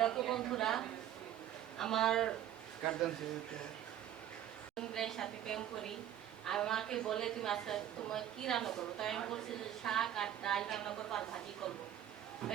বন্ধুরা আমার সাথে প্রেম করি। আর আমাকে বলে তুমি আজকে তোমার কি রান্না করব? তাই আমি বলছি যে শাক আর ডাল রান্না করব আর ভাজি করব।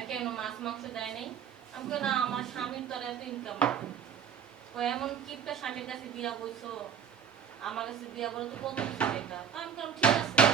কেন মাছ মাংস দেয় নাই? আমি না আমার স্বামীর তো এত ইনকাম ও এমন কিপটা স্বামীর কাছে দিয়া বইছো আমার কাছে দিয়া বলো তো কত কিছু আমি বললাম ঠিক আছে।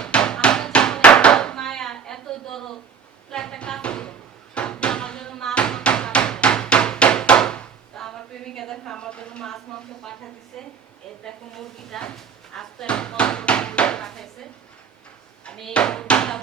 দেখো আমার জন্য মাছ মাংস পাঠা দিছে এর দেখো মুরগিটা একটা পাঠাইছে। আমি মুরগিটা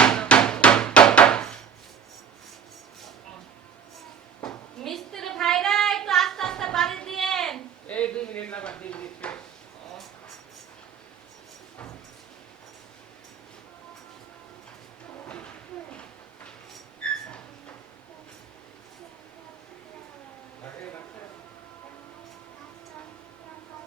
মিস্ত্রি ভাইরা একটু আস্তে আস্তে বাড়ি দিয়েন। এই দুই মিনিট না বাড়ি দিয়ে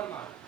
palma.